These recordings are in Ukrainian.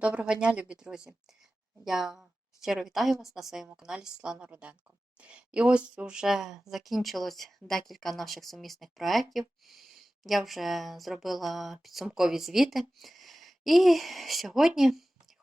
Доброго дня, любі друзі! Я щиро вітаю вас на своєму каналі Світлана Руденко. І ось вже закінчилось декілька наших сумісних проєктів. Я вже зробила підсумкові звіти. І сьогодні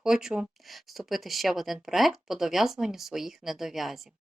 хочу вступити ще в один проєкт по дов'язуванню своїх недов'язів.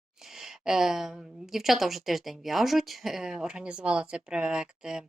Е, Дівчата вже тиждень в'яжуть. Е, Організувала цей проєкт е,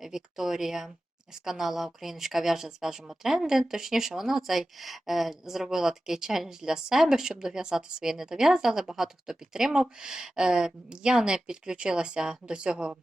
Вікторія з каналу Україночка в'яже, зв'яжемо тренди. Точніше, вона цей е, зробила такий челендж для себе, щоб дов'язати свої недов'язи, але багато хто підтримав. Е, я не підключилася до цього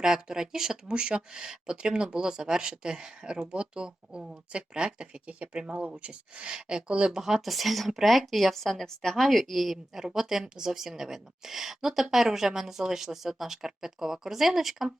м, проекту раніше, тому що потрібно було завершити роботу у цих проєктах, в яких я приймала участь. Е, коли багато сильно проєктів, я все не встигаю і роботи зовсім не видно. Ну, тепер вже в мене залишилася одна шкарпеткова корзиночка,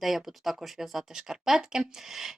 де я буду також в'язати шкарпетки.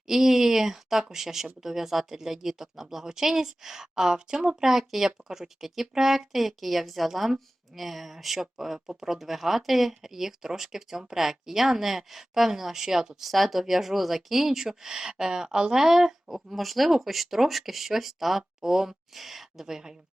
І також я ще буду в'язати для діток на благочинність. А в цьому проєкті я покажу тільки ті проєкти, які я взяла, щоб е, попродвигати їх трошки в цьому проєкті. Я не впевнена, що я тут все дов'яжу, закінчу, е, але, можливо, хоч трошки щось та подвигаю.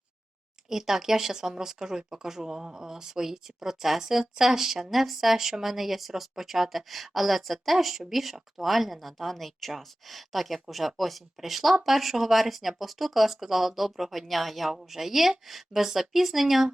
І так, я зараз вам розкажу і покажу свої ці процеси. Це ще не все, що в мене є розпочати, але це те, що більш актуальне на даний час. Так як уже осінь прийшла 1 вересня, постукала, сказала, доброго дня, я вже є, без запізнення,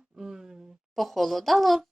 похолодало,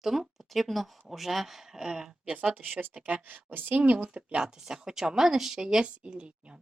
тому потрібно вже е, в'язати щось таке осіннє, утеплятися. Хоча в мене ще є і літнього.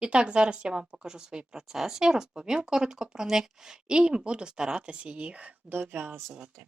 І так, зараз я вам покажу свої процеси, розповім коротко про них і буду старатися їх дов'язувати.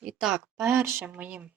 І так, першим моїм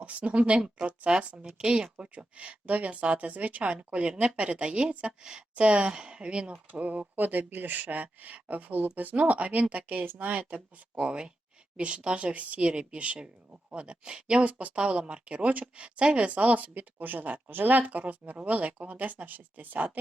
основним процесом, який я хочу дов'язати. Звичайно, колір не передається, це він входить більше в голубизну, а він такий, знаєте, бусковий. Більше навіть в сірий більше уходить. Я ось поставила маркерочок, це в'язала собі таку жилетку. Жилетка розміру великого, десь на 60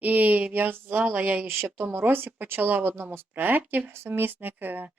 І в'язала я її ще в тому році, почала в одному з проєктів сумісних. е,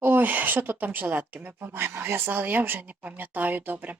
Ой, що тут там жилетки ми, по-моєму, в'язали, я вже не пам'ятаю добре.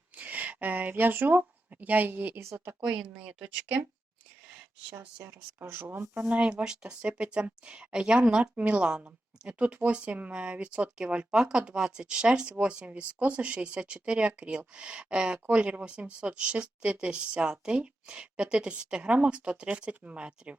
Е, В'яжу я її із отакої ниточки. Зараз я розкажу вам про неї. Бачите, сипеться ярн арт Мілано. Тут 8% альпака, 20 шерсть, 8 віскоза, 64 акрил. Е, Колір 860, 50 грамах 130 метрів.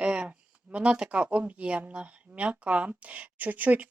Е, Вона така об'ємна, м'яка, чуть-чуть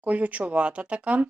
колючувата така.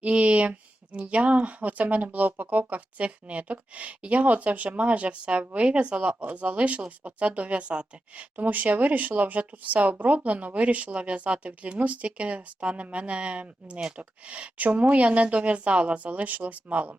І я, оце в мене була упаковка цих ниток. Я оце вже майже все вив'язала, залишилось оце дов'язати. Тому що я вирішила, вже тут все оброблено, вирішила в'язати в длину, стільки стане в мене ниток. Чому я не дов'язала, залишилось мало.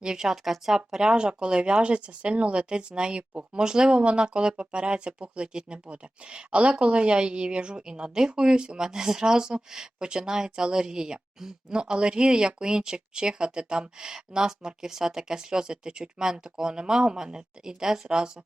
Дівчатка, ця пряжа, коли в'яжеться, сильно летить з неї пух. Можливо, вона, коли попереться, пух летіть не буде. Але коли я її в'яжу і надихуюсь, у мене зразу починається алергія. Ну, Алергія, як у інших чихати, там насморки, все таке, сльози течуть. У мене такого нема, у мене йде зразу.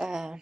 Е...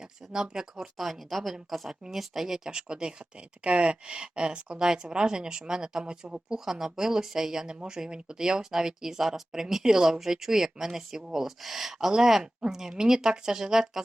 Як це, набряк гортані, да, будемо казати, мені стає тяжко дихати. І таке е, складається враження, що в мене там оцього пуха набилося, і я не можу його нікуди. Я ось навіть її зараз приміряла, вже чую, як в мене сів голос. Але мені так ця жилетка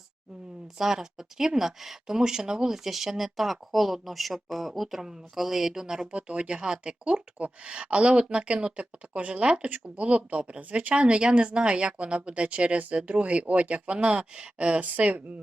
зараз потрібна, тому що на вулиці ще не так холодно, щоб е, утром, коли я йду на роботу, одягати куртку, але от накинути по таку жилеточку було б добре. Звичайно, я не знаю, як вона буде через другий одяг. Вона е,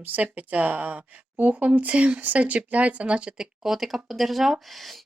сипеться пухом цим, все чіпляється, наче ти котика подержав.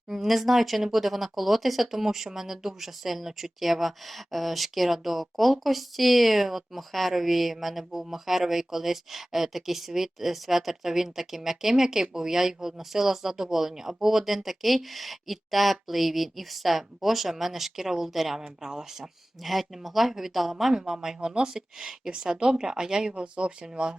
Не знаю, чи не буде вона колотися, тому що в мене дуже сильно чуттєва е, шкіра до колкості. От мохерові, в мене був мохеровий колись е, такий світ, е, светр, то він такий м'який-м'який був, я його носила з задоволенням. А був один такий і теплий він, і все. Боже, в мене шкіра волдирями бралася. Геть не могла його віддала мамі, мама його носить і все добре, а я його зовсім не могла.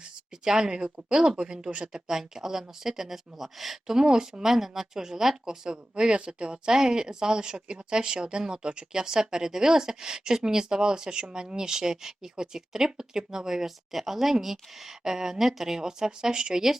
Спеціально його купила, бо він дуже тепленький. Тоненьке, але носити не змогла. Тому ось у мене на цю жилетку вив'язати оцей залишок і оцей ще один моточок. Я все передивилася, щось мені здавалося, що мені ще їх оцих три потрібно вив'язати, але ні, е, не три. Оце все, що є,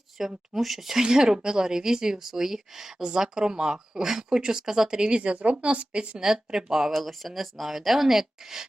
тому що сьогодні я робила ревізію в своїх закромах. Хочу сказати, ревізія зроблена, спиць не прибавилося. Не знаю, де вони,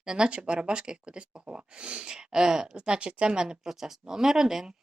неначе барабашки їх кудись поховав. Е, значить, це в мене процес номер один.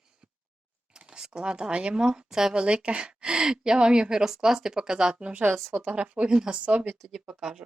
Складаємо. Це велике. Я вам його розкласти показати. Ну, вже сфотографую на собі, тоді покажу.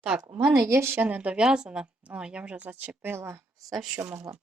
Так, у мене є ще недов'язана. О, я вже зачепила все, що могла.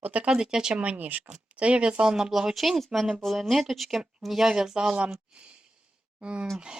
Отака дитяча маніжка. Це я в'язала на благочинність, в мене були ниточки. Я в'язала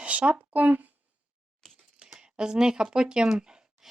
шапку з них, а потім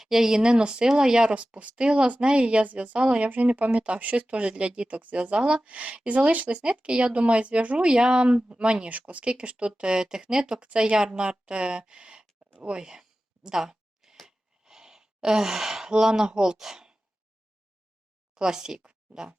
я її не носила, я розпустила, з неї я зв'язала, я вже не пам'ятаю, щось теж для діток зв'язала. І залишились нитки, я думаю, зв'яжу я маніжку. Скільки ж тут е, тих ниток? Це ярнард. е, Ой, да. Лана Голд Класік. Да.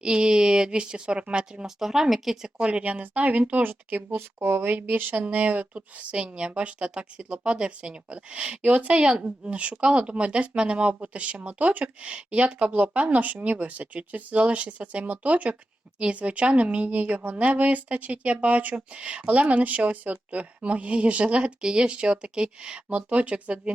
І 240 метрів на 100 грам. Який це колір, я не знаю. Він теж такий бусковий, більше не тут в синє. Бачите, так світло падає, в синю ходить. І оце я шукала, думаю, десь в мене мав бути ще моточок. І я така була певна, що мені вистачить. Залишився цей моточок, і, звичайно, мені його не вистачить, я бачу. Але в мене ще ось от е, моєї жилетки є ще отакий моточок за дві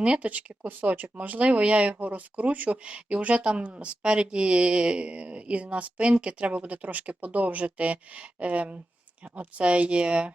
ниточки, кусочок. Можливо, я його розкручу і вже там спереді е, і на спинки треба буде трошки подовжити ем, оцей, е,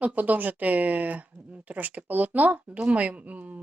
ну, подовжити трошки полотно. Думаю,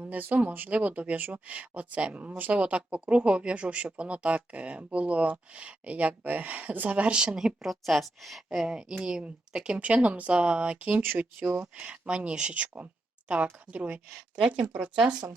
внизу, можливо, дов'яжу оце. Можливо, так по кругу в'яжу, щоб воно так е, було якби завершений процес. Е, І таким чином закінчу цю манішечку. Так, другий. Третім процесом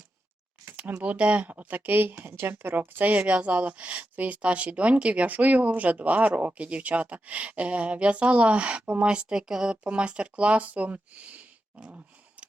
буде отакий джемперок. Це я в'язала своїй старшій доньки, в'яжу його вже два роки, дівчата. Е, В'язала по майстер- по майстер-класу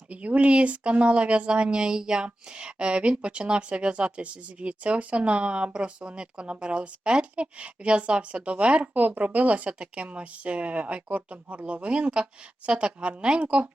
Юлії з канала В'язання і я. Е, Він починався в'язатись звідси. Ось на бросову нитку набирали з петлі, в'язався доверху, обробилася таким ось е, айкордом горловинка. Все так гарненько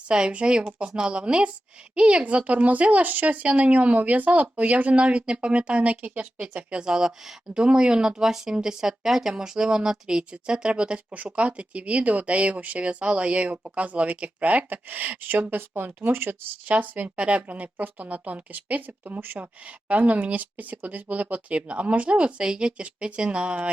все, і вже його погнала вниз. І як затормозила щось, я на ньому в'язала, я вже навіть не пам'ятаю, на яких я шпицях в'язала. Думаю, на 2,75, а можливо на 30. Це треба десь пошукати ті відео, де я його ще в'язала, я його показувала в яких проєктах, щоб сповнити. Тому що зараз він перебраний просто на тонкі шпиці, тому що, певно, мені шпиці кудись були потрібні. А можливо, це і є ті шпиці, на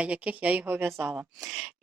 яких я його в'язала.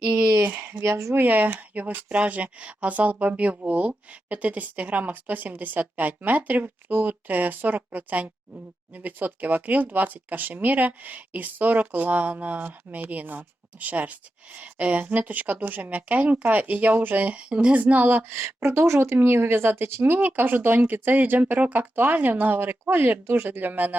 І в'яжу я його з пряжі Газал Бабівул. 50 грамах 175 метрів. Тут е, 40% акріл, 20 кашеміра і 40 лана меріно шерсть. Е, Ниточка дуже м'якенька, і я вже не знала, продовжувати мені його в'язати чи ні. Кажу, доньки, цей джемперок актуальний. Вона говорить, колір дуже для мене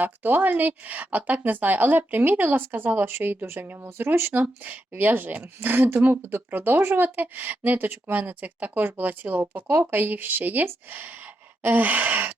актуальний, а так не знаю. Але приміряла, сказала, що їй дуже в ньому зручно. В'яжи. Тому буду продовжувати. Ниточок у мене цих також була ціла упаковка, їх ще є.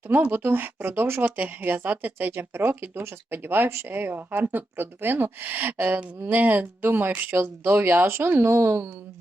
Тому буду продовжувати в'язати цей джемперок і дуже сподіваюся, що я його гарно продвину. Е, Не думаю, що дов'яжу, ну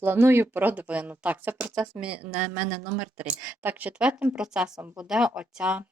планую продвину. Так, це процес на мене номер три. Так, четвертим процесом буде оця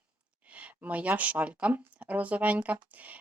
моя шалька розовенька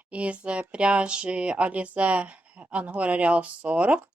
із пряжі Alize Angora Real 40.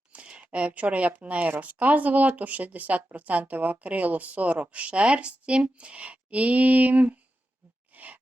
Е, Вчора я про неї розказувала, тут 60% акрилу, 40 шерсті і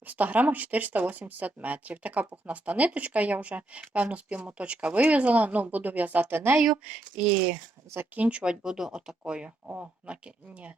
в 100 грамах 480 метрів. Така пухнаста ниточка, я вже, певно, з півмоточка вив'язала, ну, буду в'язати нею і закінчувати буду отакою. О, накі... ні.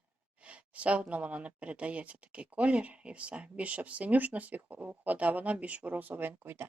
Все одно вона не передається такий колір і все. Більше в синюшність виходить, а вона більш в розовинку йде.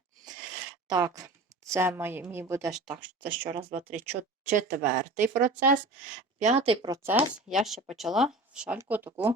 Так, це мій, буде так, це що два, три, четвертий процес. П'ятий процес я ще почала шальку таку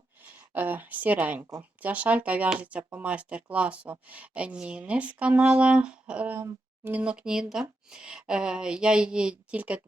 е, сіреньку. Ця шалька в'яжеться по майстер-класу е, Ніни з канала е, Нінокніт. Да? Е, я її тільки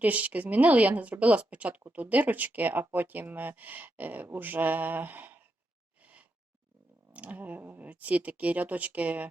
трішечки змінила. Я не зробила спочатку тут дирочки, а потім е, е, уже ці такі рядочки,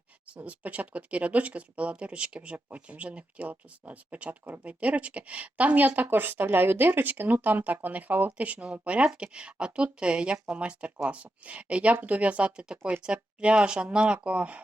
спочатку такі рядочки зробила дирочки вже потім. Вже не хотіла тут спочатку робити дирочки. Там я також вставляю дирочки, ну там так вони хаотичному порядку, а тут е, як по майстер-класу. Е, Я буду в'язати такою, це пряжа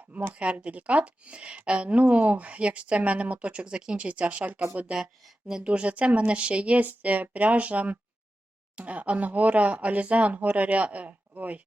Mohair Delicat. Е, Ну, якщо це в мене моточок закінчиться, а шалька буде не дуже. Це в мене ще є е, пряжа е, Ангора, Алізе Ангора, е, ой,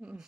м,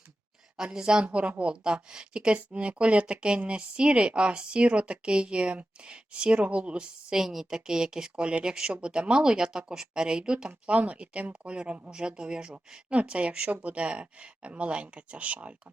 Горагол, да. Тільки колір такий не сірий, а сіро такий, е, сіро-синій такий якийсь колір. Якщо буде мало, я також перейду там плавно і тим кольором уже дов'яжу. Ну, це якщо буде е, маленька ця шалька.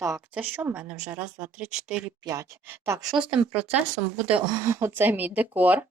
Так, це що в мене вже? Раз, два, три, чотири, п'ять. Так, шостим процесом буде оцей мій декор.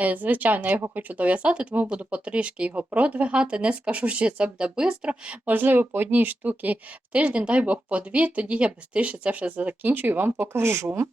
Е, Звичайно, я його хочу дов'язати, тому буду потрішки його продвигати. Не скажу, що це буде швидко. Можливо, по одній штуці в тиждень, дай Бог по дві, тоді я швидше це все закінчу і вам покажу.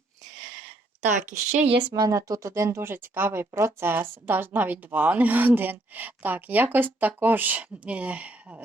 Так, і ще є в мене тут один дуже цікавий процес, навіть два, не один. Так, якось також е,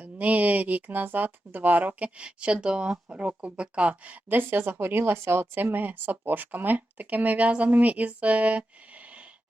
не рік назад, два роки, ще до року бика, десь я загорілася оцими сапожками, такими в'язаними із е,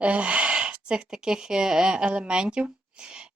е, цих таких елементів.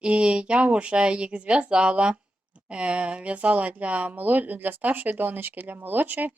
І я вже їх зв'язала. В'язала для, молод... для старшої донечки, для молодшої.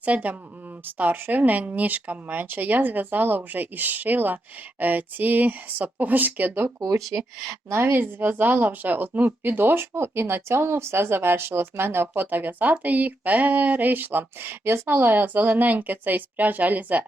Це для м, старшої, в неї ніжка менша. Я зв'язала вже і зшила е, ці сапожки до кучі. Навіть зв'язала вже одну підошву, і на цьому все завершилось. В мене охота в'язати їх перейшла. В'язала зелененьке це із пряжі Alize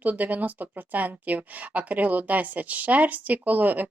тут 90% акрилу 10 шерсті,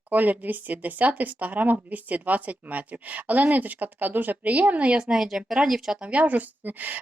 колір 210 в 100 грамах 220 метрів. Але ниточка така дуже приємна, я з неї джемпера дівчатам в'яжу,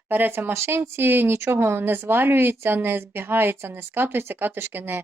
переться в машинці, нічого не звалюється, не збігається, не скатується, катишки не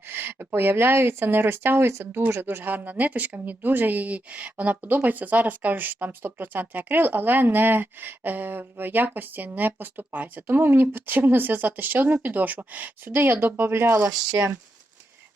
появляються, не розтягуються. Дуже-дуже гарна ниточка, мені дуже її вона подобається. Зараз кажу, що там 100% акрил, але не, е, в якості не поступається. Тому мені потрібно зв'язати ще одну підошву. Сюди я додавала ще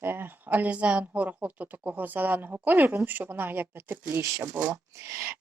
е, Alize Angora такого зеленого кольору, ну, щоб вона якби тепліша була.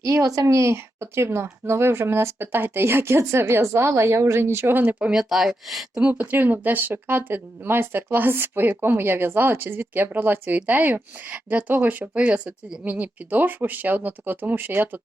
І оце мені потрібно, ну ви вже мене спитайте, як я це в'язала, я вже нічого не пам'ятаю. Тому потрібно десь шукати майстер-клас, по якому я в'язала, чи звідки я брала цю ідею, для того, щоб вив'язати мені підошву ще одну таку, тому що я тут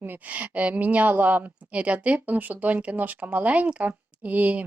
е, міняла ряди, тому що доньки ножка маленька. І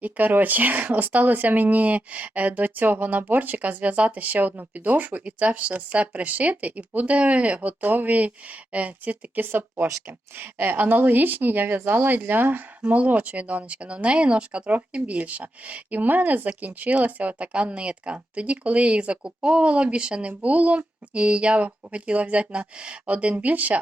і коротше, осталося мені е, до цього наборчика зв'язати ще одну підошву, і це все, все пришити, і буде готові е, ці такі сапожки. Е, Аналогічні я в'язала для молодшої донечки, але в неї ножка трохи більша. І в мене закінчилася така нитка. Тоді, коли я їх закуповувала, більше не було. І я хотіла взяти на один більше,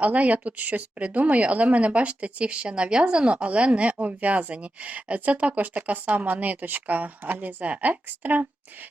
але я тут щось придумаю. Але мене, бачите, цих ще нав'язано, але не обв'язані. Е, Це також така сама ниточка Alize Extra,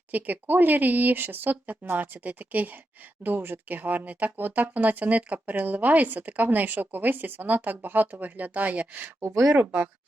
тільки колір її 615, такий дуже такий гарний. Так, отак вона ця нитка переливається, така в неї шовковистість, вона так багато виглядає у виробах.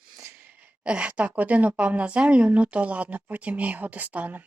Так, один упав на землю, ну то ладно, потім я його достану.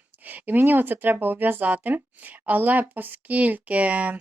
І мені оце треба обв'язати, але оскільки е,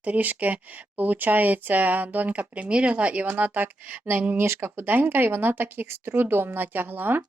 трішки, виходить, донька приміряла, і вона так, в ніжка худенька, і вона так їх з трудом натягла,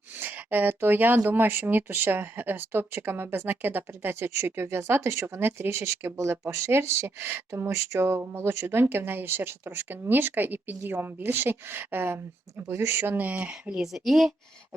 е, то я думаю, що мені тут ще е, стопчиками без накида прийдеться чуть обв'язати, щоб вони трішечки були поширші, тому що у молодшої доньки в неї ширша трошки ніжка і підйом більший. е, Боюсь, що не влізе. І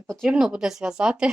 потрібно буде зв'язати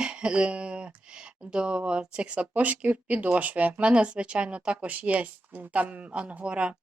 до цих сапожків підошви. У мене, звичайно, також є там ангора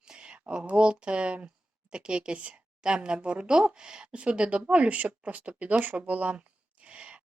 голд, е, таке якесь темне бордо. Сюди додавлю, щоб просто підошва була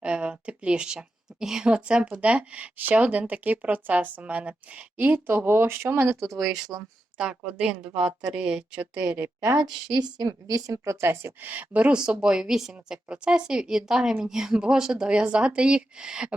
е, тепліша. І оце буде ще один такий процес у мене. І того, що в мене тут вийшло? Так, 1, 2, 3, 4, 5, 6, 7, 8 процесів. Беру з собою 8 цих процесів і дай мені, Боже, дов'язати їх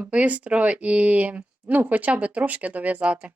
швидко і, ну, хоча б трошки дов'язати.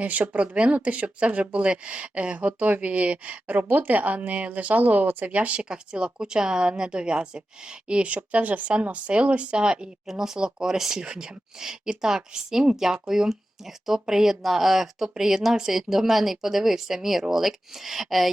Е, щоб продвинути, щоб це вже були е, готові роботи, а не лежало це в ящиках ціла куча недов'язів. І щоб це вже все носилося і приносило користь людям. І так, всім дякую. Хто, приєдна... е, хто приєднався до мене і подивився мій ролик,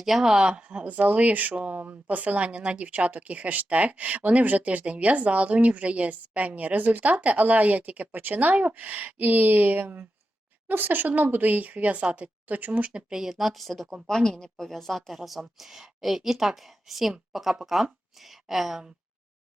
я залишу посилання на дівчаток і хештег. Вони вже тиждень в'язали, у них вже є певні результати, але я тільки починаю і ну, все ж одно буду їх в'язати. То чому ж не приєднатися до компанії, не пов'язати разом. Е, І так, всім пока-пока.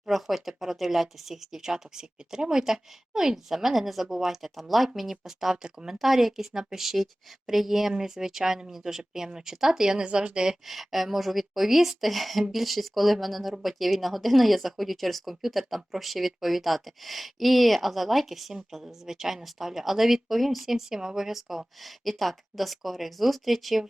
Проходьте, передивляйте всіх дівчаток, всіх підтримуйте. Ну і за мене не забувайте там лайк мені поставте, коментарі якісь напишіть. Приємний, звичайно, мені дуже приємно читати. Я не завжди е, можу відповісти. Більшість, коли в мене на роботі є вільна година, я заходжу через комп'ютер, там проще відповідати. І, але лайки всім, звичайно, ставлю. Але відповім всім всім обов'язково. І так, до скорих зустрічей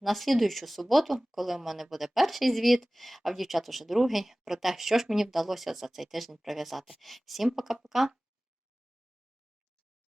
на слідуючу суботу, коли у мене буде перший звіт, а в дівчат уже другий, про те, що ж мені вдалося за цей тиждень пров'язати. Всім пока-пока!